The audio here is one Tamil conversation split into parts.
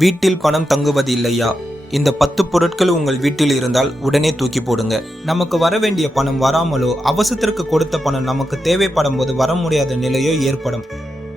வீட்டில் பணம் தங்குவது இல்லையா இந்த பத்து பொருட்கள் உங்கள் வீட்டில் இருந்தால் உடனே தூக்கி போடுங்க. நமக்கு வர வேண்டிய பணம் வராமலோ அவசரத்திற்கு கொடுத்த பணம் நமக்கு தேவைப்படும் போது வர முடியாத நிலையோ ஏற்படும்.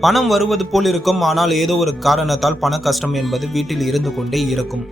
பணம் வருவது போல் இருக்கும் ஆனால் ஏதோ ஒரு காரணத்தால் பண கஷ்டம் என்பது வீட்டில் இருந்து கொண்டே இருக்கும்.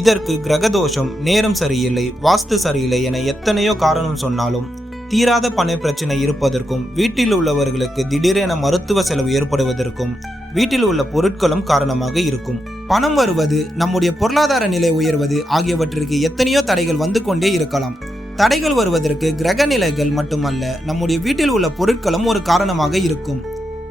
இதற்கு கிரகதோஷம் நேரம் சரியில்லை வாஸ்து சரியில்லை என எத்தனையோ காரணம் சொன்னாலும் தீராத பண பிரச்சனை இருப்பதற்கும் வீட்டில் உள்ளவர்களுக்கு திடீரென மருத்துவ செலவு ஏற்படுவதற்கும் வீட்டில் உள்ள பொருட்களும் காரணமாக இருக்கும். பணம் வருவது நம்முடைய பொருளாதார நிலை உயர்வது ஆகியவற்றிற்கு எத்தனையோ தடைகள் வந்து கொண்டே இருக்கலாம். தடைகள் வருவதற்கு கிரக நிலைகள் மட்டுமல்ல நம்முடைய வீட்டில் உள்ள பொருட்களும் ஒரு காரணமாக இருக்கும்.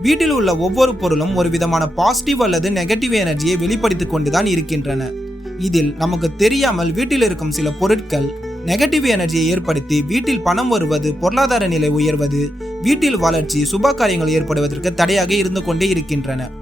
வீட்டில் உள்ள ஒவ்வொரு பொருளும் ஒரு விதமான பாசிட்டிவ் அல்லது நெகட்டிவ் எனர்ஜியை வெளிப்படுத்திக் கொண்டுதான் இருக்கின்றன. இதில் நமக்கு தெரியாமல் வீட்டில் இருக்கும் சில பொருட்கள் நெகட்டிவ் எனர்ஜியை ஏற்படுத்தி வீட்டில் பணம் வருவது பொருளாதார நிலை உயர்வது வீட்டில் வளர்ச்சி சுப காரியங்கள் ஏற்படுவதற்கு தடையாக இருந்து கொண்டே இருக்கின்றன.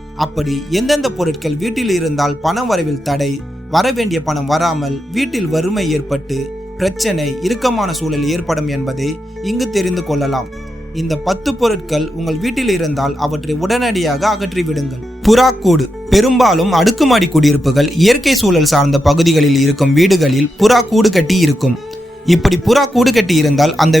அப்படி எந்தெந்த பொருட்கள் வீட்டில் இருந்தால் பணம் வரவில் தடை வர வேண்டிய பணம் வராமல் வீட்டில் வறுமை ஏற்பட்டு பிரச்சனை இறுக்கமான சூழல் ஏற்படும் என்பதை இங்கு தெரிந்து கொள்ளலாம். இந்த பத்து பொருட்கள் உங்கள் வீட்டில் இருந்தால் அவற்றை உடனடியாக அகற்றி விடுங்கள் புறாக்கூடு. பெரும்பாலும் அடுக்குமாடி குடியிருப்புகள் இயற்கை சூழல் சார்ந்த பகுதிகளில் இருக்கும் வீடுகளில் புறா கூடு கட்டி இருக்கும். இப்படி புறா கூடு கட்டி இருந்தால் அந்த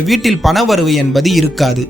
வீட்டில் பண வரவு என்பது இருக்காது.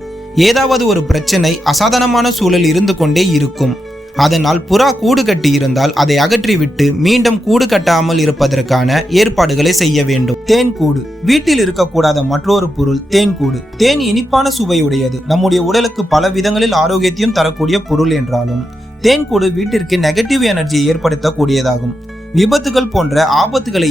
ஏதாவது ஒரு பிரச்சனை அசாதாரணமான சூழல் இருந்து கொண்டே இருக்கும். அதனால் புறா கூடு கட்டி இருந்தால் அதை அகற்றிவிட்டு மீண்டும் கூடு கட்டாமல் இருப்பதற்கான ஏற்பாடுகளை செய்ய வேண்டும். தேன் கூடு. வீட்டில் இருக்கக்கூடாத மற்றொரு பொருள் தேன் கூடு. தேன் இனிப்பான சுவையுடையது. நம்முடைய உடலுக்கு பல விதங்களில் ஆரோக்கியத்தையும் தரக்கூடிய பொருள் என்றாலும் தேன் கூடு வீட்டிற்கு நெகட்டிவ் எனர்ஜியை ஏற்படுத்தக்கூடியதாகும். விபத்துகள் போன்ற ஆபத்துகளை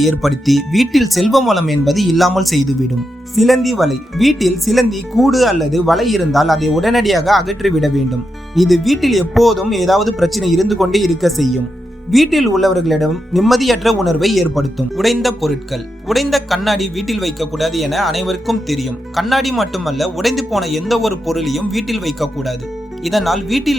ஏற்படுத்தி வீட்டில் செல்வம் வளம் என்பது இல்லாமல் செய்துவிடும். சிலந்தி வலை. வீட்டில் சிலந்தி கூடு அல்லது வலை இருந்தால் அதை உடனடியாக அகற்றிவிட வேண்டும். இது வீட்டில் எப்போதும் ஏதாவது பிரச்சனை இருந்து கொண்டே இருக்க செய்யும். வீட்டில் உள்ளவர்களிடம் நிம்மதியற்ற உணர்வை ஏற்படுத்தும். உடைந்த பொருட்கள். உடைந்த கண்ணாடி வீட்டில் வைக்கக்கூடாது என அனைவருக்கும் தெரியும். கண்ணாடி மட்டுமல்ல உடைந்து போன எந்த ஒரு பொருளையும் வீட்டில் வைக்கக்கூடாது. இதனால் வீட்டில்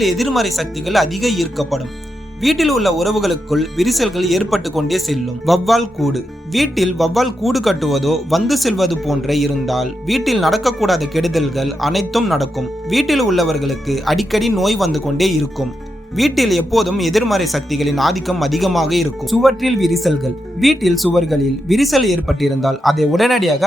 எதிர்மறை சக்திகள் அதிக ஈர்க்கப்படும். வீட்டில் உள்ள உறவுகளுக்குள் விரிசல்கள் ஏற்பட்டு கொண்டே செல்லும். வவ்வால் கூடு. வீட்டில் வவ்வால் கூடு கட்டுவதோ வந்து செல்வது போன்ற இருந்தால் வீட்டில் நடக்கக்கூடாத கெடுதல்கள் அனைத்தும் நடக்கும். வீட்டில் உள்ளவர்களுக்கு அடிக்கடி நோய் வந்து கொண்டே இருக்கும். வீட்டில் எப்போதும் எதிர்மறை சக்திகளின் ஆதிக்கம் அதிகமாக இருக்கும். சுவற்றில் விரிசல்கள். வீட்டில் சுவர்களில் விரிசல் ஏற்பட்டிருந்தால் அதை உடனடியாக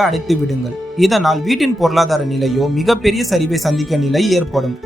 அடைத்து விடுங்கள் இதனால் வீட்டின் பொருளாதார நிலையோ மிகப்பெரிய சரிவை சந்திக்க நிலை ஏற்படும்.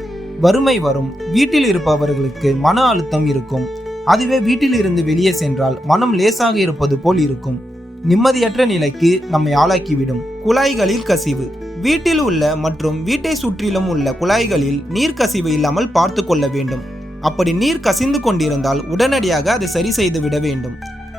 வறுமை வரும். வீட்டில் இருப்பவர்களுக்கு மன அழுத்தம் இருக்கும். அதுவே வீட்டில் இருந்து வெளியே சென்றால் மனம் லேசாக இருப்பது போல் இருக்கும். நிம்மதியற்ற நிலைக்கு நம்மை ஆளாக்கிவிடும். குழாய்களில் கசிவு. வீட்டில் உள்ள மற்றும் வீட்டை சுற்றிலும் உள்ள குழாய்களில் நீர் கசிவு இல்லாமல் பார்த்து கொள்ள வேண்டும். அப்படி நீர் கசிந்து கொண்டிருந்தால் உடனடியாக அதை சரி செய்து விட வேண்டும்.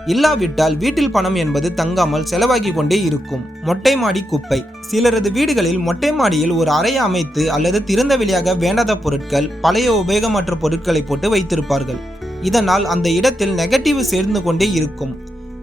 இல்லாவிட்டால் வீட்டில் பணம் என்பது தங்காமல் செலவாகி கொண்டே இருக்கும். மொட்டை மாடி குப்பை. சிலரது வீடுகளில் மொட்டை மாடியில் ஒரு அறையை அமைத்து அல்லது திறந்த வெளியாக வேண்டாத பொருட்கள் பழைய உபயோகமற்ற பொருட்களை போட்டு வைத்திருப்பார்கள். இதனால் அந்த இடத்தில் நெகட்டிவ் சேர்ந்து கொண்டே இருக்கும்.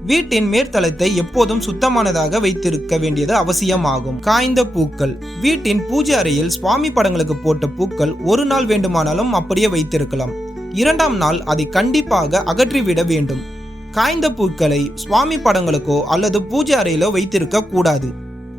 வீட்டின் மேற்தளத்தை எப்போதும் சுத்தமானதாக வைத்திருக்க வேண்டியது அவசியமாகும். காய்ந்த பூக்கள். வீட்டின் பூஜை அறையில் சுவாமி படங்களுக்கு போட்ட பூக்கள் ஒரு நாள் வேண்டுமானாலும் அப்படியே வைத்திருக்கலாம். இரண்டாம் நாள் அதை கண்டிப்பாக அகற்றிவிட வேண்டும். காய்ந்த பூக்களை சுவாமி படங்களுக்கோ அல்லது பூஜை அறையிலோ வைத்திருக்க கூடாது.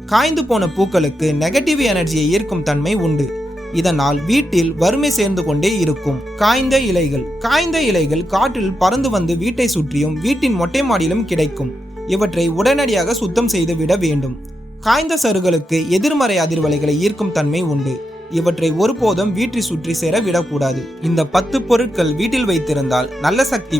காய்ந்து போன பூக்களுக்கு நெகட்டிவ் எனர்ஜியை ஈர்க்கும் தன்மை உண்டு. இதனால் வீட்டில் வறுமை சேர்ந்து கொண்டே இருக்கும். காய்ந்த இலைகள். காய்ந்த இலைகள் காற்றில் பறந்து வந்து வீட்டை சுற்றியும் வீட்டின் மொட்டை மாடியிலும் கிடைக்கும். இவற்றை உடனடியாக சுத்தம் செய்து விட வேண்டும். காய்ந்த சருகளுக்கு எதிர்மறை அதிர்வலைகளை ஈர்க்கும் தன்மை உண்டு. இவற்றை ஒருபோதும் வீட்டை சுற்றி சேர விடக்கூடாது. இந்த பத்து பொருட்கள் வீட்டில் வைத்திருந்தால் நல்ல சக்தி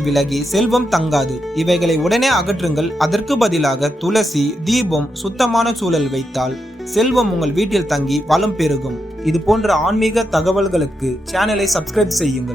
விலகி செல்வம் தங்காது. இவைகளை உடனே அகற்றுங்கள். அதற்கு பதிலாக துளசி தீபம் சுத்தமான சூழல் வைத்தால் செல்வம் உங்கள் வீட்டில் தங்கி வளம் பெருகும். இது போன்ற ஆன்மீக தகவல்களுக்கு சேனலை சப்ஸ்கிரைப் செய்யுங்கள்.